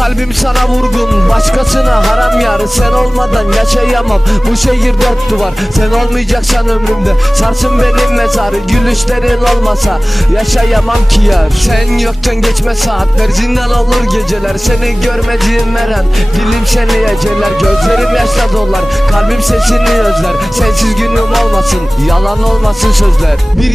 kalbim sana vurgun Başkasına haram yar. Sen olmadan yaşayamam Bu şehir dört duvar. Sen olmayacaksan ömrümde Sarsın benim mezarı. Gülüşlerin olmasa Yaşayamam ki yar. Sen yokken geçme saatler Zindan olur geceler. Seni görmediğim her Dilim seni eceler. Gözlerim yaşla dolar Kalbim sesini özler. Sensiz günüm olmasın Yalan olmasın sözler. Bir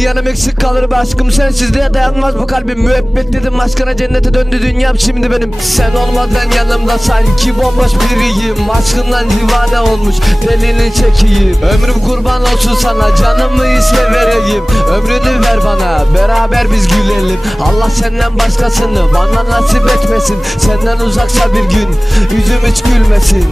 yanım eksik kalır be aşkım Sensizliğe dayanmaz bu kalbim. Müebbet dedim aşkına cennete döndü dünyam. Şimdi benim Sen olmadan yanımda sanki bomboş biriyim. Aşkından divane olmuş delinin çekiyim. Ömrüm kurban olsun sana canımı ise vereyim. Ömrünü ver bana beraber biz gülelim. Allah senden başkasını bana nasip etmesin. Senden uzaksa bir gün yüzüm hiç gülmesin